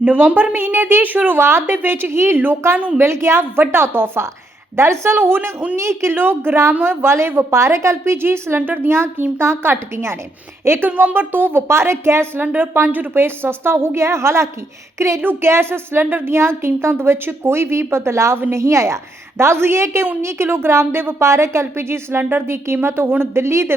ਨਵੰਬਰ ਮਹੀਨੇ ਦੀ ਸ਼ੁਰੂਆਤ ਦੇ ਵਿੱਚ ਹੀ ਲੋਕਾਂ ਨੂੰ ਮਿਲ ਗਿਆ ਵੱਡਾ ਤੋਹਫਾ। ਦਰਅਸਲ, ਹੁਣ 19 ਕਿਲੋਗ੍ਰਾਮ ਵਾਲੇ ਵਪਾਰਕ ਐਲਪੀਜੀ ਸਿਲੰਡਰ ਦੀਆਂ ਕੀਮਤਾਂ ਘਟ ਗਈਆਂ ਨੇ। 1 ਨਵੰਬਰ ਤੋਂ ਵਪਾਰਕ ਗੈਸ ਸਿਲੰਡਰ 5 ਰੁਪਏ ਸਸਤਾ ਹੋ ਗਿਆ ਹੈ। ਹਾਲਾਂਕਿ, ਘਰੇਲੂ ਗੈਸ ਸਿਲੰਡਰ ਦੀਆਂ ਕੀਮਤਾਂ ਦੇ ਵਿੱਚ ਕੋਈ ਵੀ ਬਦਲਾਵ ਨਹੀਂ ਆਇਆ। ਦੱਸ ਦਈਏ ਕਿ 19 ਕਿਲੋਗ੍ਰਾਮ ਦੇ ਵਪਾਰਕ ਐਲਪੀਜੀ ਸਿਲੰਡਰ ਦੀ ਕੀਮਤ ਹੁਣ ਦਿੱਲੀ ਦੇ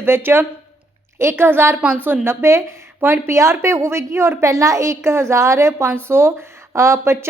ਵਿੱਚ ਪੁਆਇੰਟ ਪੰਜਾਹ ਰੁਪਏ ਹੋਵੇਗੀ ਔਰ ਪਹਿਲਾਂ ਇਹ 1500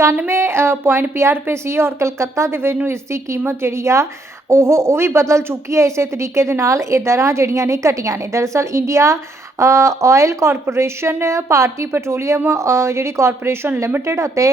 95.50 ਰੁਪਏ ਸੀ ਔਰ ਕਲਕੱਤਾ ਦੇ ਵਿੱਚ ਨੂੰ ਇਸ ਦੀ ਕੀਮਤ ਜਿਹੜੀ ਆ, ਉਹ ਉਹ ਵੀ ਬਦਲ ਚੁੱਕੀ ਹੈ ਇਸੇ ਤਰੀਕੇ ਦੇ ਨਾਲ ਇਹ ਦਰਾਂ ਜਿਹੜੀਆਂ ਨੇ ਘਟੀਆਂ ਨੇ। ਦਰਅਸਲ India Oil Corporation Bharti Petroleum ਜਿਹੜੀ ਕਾਰਪੋਰੇਸ਼ਨ ਲਿਮਟਿਡ ਅਤੇ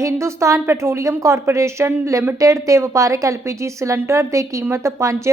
ਹਿੰਦੁਸਤਾਨ ਪੈਟਰੋਲੀਅਮ ਕਾਰਪੋਰੇਸ਼ਨ ਲਿਮਟਿਡ ਤੇ ਵਪਾਰਕ ਐਲਪੀਜੀ ਸਿਲੰਡਰ ਦੀ ਕੀਮਤ 5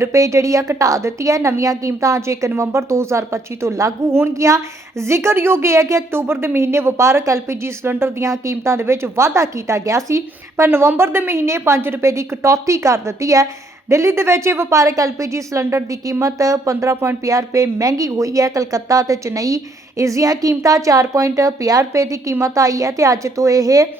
ਰੁਪਏ ਜਿਹੜੀ ਆ ਘਟਾ ਦਿੱਤੀ ਹੈ। ਨਵੀਆਂ ਕੀਮਤਾਂ ਅੱਜ 1 ਨਵੰਬਰ 2025 ਤੋਂ ਲਾਗੂ ਹੋਣਗੀਆਂ। ਜ਼ਿਕਰਯੋਗ ਇਹ ਹੈ ਕਿ ਅਕਤੂਬਰ ਦੇ ਮਹੀਨੇ ਵਪਾਰਕ ਐਲਪੀਜੀ ਸਿਲੰਡਰ ਦੀਆਂ ਕੀਮਤਾਂ ਦੇ ਵਿੱਚ ਵਾਧਾ ਕੀਤਾ ਗਿਆ ਸੀ, ਪਰ ਨਵੰਬਰ ਦੇ ਮਹੀਨੇ 5 ਰੁਪਏ ਦੀ ਕਟੌਤੀ ਕਰ ਦਿੱਤੀ ਹੈ। ਦਿੱਲੀ ਦੇ ਵਿੱਚ ਇਹ ਵਪਾਰਕ ਐਲਪੀਜੀ ਸਿਲੰਡਰ ਦੀ ਕੀਮਤ 15.50 ਰੁਪਏ ਮਹਿੰਗੀ ਹੋਈ ਹੈ। ਕਲਕੱਤਾ ਅਤੇ ਚੇਨਈ ਇਸ ਦੀਆਂ ਕੀਮਤਾਂ 4.50 ਰੁਪਏ ਦੀ ਕੀਮਤ ਆਈ ਹੈ ਤੇ ਅੱਜ ਤੋਂ ਇਹ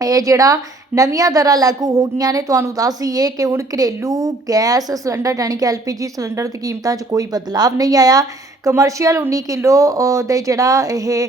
ਇਹ ਜਿਹੜਾ ਨਵੀਆਂ ਦਰਾਂ ਲਾਗੂ ਹੋ ਗਈਆਂ ਨੇ, ਤੁਹਾਨੂੰ ਦੱਸ ਦਈਏ ਕਿ ਹੁਣ ਘਰੇਲੂ ਗੈਸ ਸਿਲੰਡਰ ਯਾਨੀ ਕਿ ਐਲਪੀਜੀ ਸਿਲੰਡਰ ਦੀ ਕੀਮਤਾਂ 'ਚ ਕੋਈ ਬਦਲਾਵ ਨਹੀਂ ਆਇਆ। ਕਮਰਸ਼ੀਅਲ 19 ਕਿਲੋ ਦੇ ਜਿਹੜਾ ਇਹ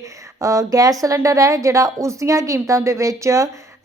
ਗੈਸ ਸਿਲੰਡਰ ਹੈ, ਜਿਹੜਾ ਉਸ ਦੀਆਂ ਕੀਮਤਾਂ ਦੇ ਵਿੱਚ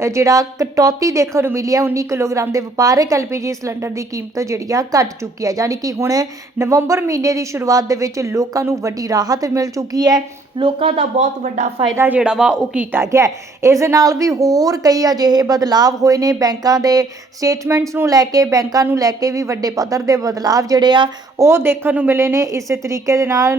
ਜਿਹੜਾ ਕਟੌਤੀ ਦੇਖਣ ਨੂੰ ਮਿਲੀ ਹੈ 19 ਕਿਲੋਗ੍ਰਾਮ ਦੇ ਵਪਾਰਕ ਐਲਪੀਜੀ ਸਿਲੰਡਰ ਦੀ ਕੀਮਤ ਜਿਹੜੀ ਆ ਘਟ ਚੁੱਕੀ ਹੈ। ਯਾਨੀ ਕਿ ਹੁਣ ਨਵੰਬਰ ਮਹੀਨੇ ਦੀ ਸ਼ੁਰੂਆਤ ਦੇ ਵਿੱਚ ਲੋਕਾਂ ਨੂੰ ਵੱਡੀ ਰਾਹਤ ਮਿਲ ਚੁੱਕੀ ਹੈ। ਲੋਕਾਂ ਦਾ ਬਹੁਤ ਵੱਡਾ ਫਾਇਦਾ ਜਿਹੜਾ ਵਾ ਉਹ ਕੀਤਾ ਗਿਆ ਇਸ ਦੇ ਨਾਲ ਵੀ ਹੋਰ ਕਈ ਅਜਿਹੇ ਬਦਲਾਵ ਹੋਏ ਨੇ। ਬੈਂਕਾਂ ਦੇ ਸਟੇਟਮੈਂਟਸ ਨੂੰ ਲੈ ਕੇ, ਬੈਂਕਾਂ ਨੂੰ ਲੈ ਕੇ ਵੀ ਵੱਡੇ ਪੱਧਰ ਦੇ ਬਦਲਾਵ ਜਿਹੜੇ ਆ, ਉਹ ਦੇਖਣ ਨੂੰ ਮਿਲੇ ਨੇ। ਇਸੇ ਤਰੀਕੇ ਦੇ ਨਾਲ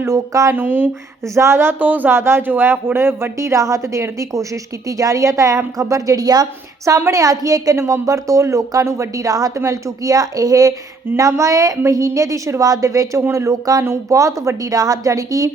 ਲੋਕਾਂ ਨੂੰ ਜ਼ਿਆਦਾ ਤੋਂ ਜ਼ਿਆਦਾ ਜੋ ਹੈ, ਹੁਣ ਵੱਡੀ ਰਾਹਤ ਦੇਣ ਦੀ ਕੋਸ਼ਿਸ਼ ਕੀਤੀ ਜਾ ਰਹੀ ਹੈ। ਤਾਂ ਅਹਿਮ ਖਬਰ ਜਿਹੜੀ ਆ। ਸਾਹਮਣੇ ਆ ਗਈ ਹੈ 1 ਨਵੰਬਰ ਤੋਂ ਲੋਕਾਂ ਨੂੰ ਵੱਡੀ ਰਾਹਤ ਮਿਲ ਚੁੱਕੀ ਆ। ਇਹ ਨਵੇਂ ਮਹੀਨੇ ਦੀ ਸ਼ੁਰੂਆਤ ਦੇ ਵਿੱਚ ਹੁਣ ਲੋਕਾਂ ਨੂੰ ਬਹੁਤ ਵੱਡੀ ਰਾਹਤ, ਜਾਣੀ ਕਿ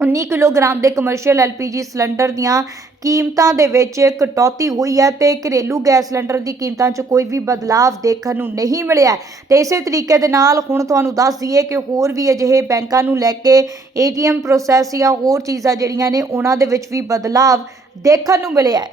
19 ਕਿਲੋਗ੍ਰਾਮ ਦੇ ਕਮਰਸ਼ੀਅਲ ਐਲਪੀਜੀ ਸਿਲੰਡਰ ਦੀਆਂ ਕੀਮਤਾਂ ਦੇ ਵਿੱਚ ਕਟੌਤੀ ਹੋਈ ਹੈ ਤੇ ਘਰੇਲੂ ਗੈਸ ਸਿਲੰਡਰ ਦੀ ਕੀਮਤਾਂ 'ਚ ਕੋਈ ਵੀ ਬਦਲਾਵ ਦੇਖਣ ਨੂੰ ਨਹੀਂ ਮਿਲਿਆ। ਹੈ। ਤੇ ਇਸੇ ਤਰੀਕੇ ਦੇ ਨਾਲ ਹੁਣ ਤੁਹਾਨੂੰ ਦੱਸ ਦਈਏ ਕਿ ਹੋਰ ਵੀ ਅਜਿਹੇ ਬੈਂਕਾਂ ਨੂੰ ਲੈ ਕੇ ਏਟੀਐਮ ਪ੍ਰੋਸੈਸ ਜਾਂ ਹੋਰ ਚੀਜ਼ਾਂ ਜਿਹੜੀਆਂ ਨੇ, ਉਹਨਾਂ ਦੇ ਵਿੱਚ ਵੀ ਬਦਲਾਵ ਦੇਖਣ ਨੂੰ ਮਿਲਿਆ